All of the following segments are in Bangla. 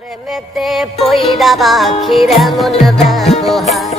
প্রেমেতে পইরা পাখির এমন ব্যবহার।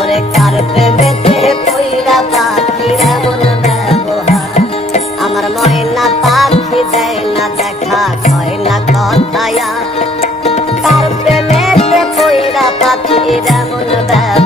ওরে কার প্রেমেতে পইরা পাখির এমন ব্যবহার? আমার ময়না পাখি দেয় না দেখা, কয় না কথায়া। কার প্রেমেতে পইরা পাখির এমন ব্যবহার?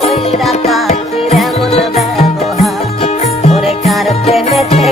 কইরা রাতা মন রেমন ব্যবহার? ওরে কার প্রেমেতে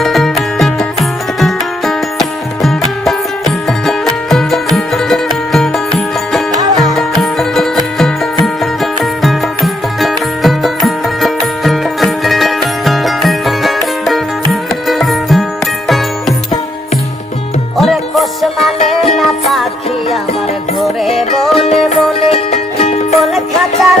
কোন খাতার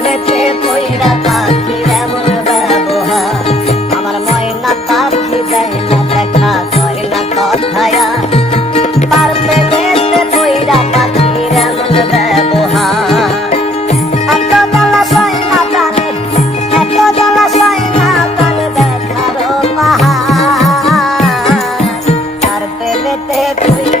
Thank you.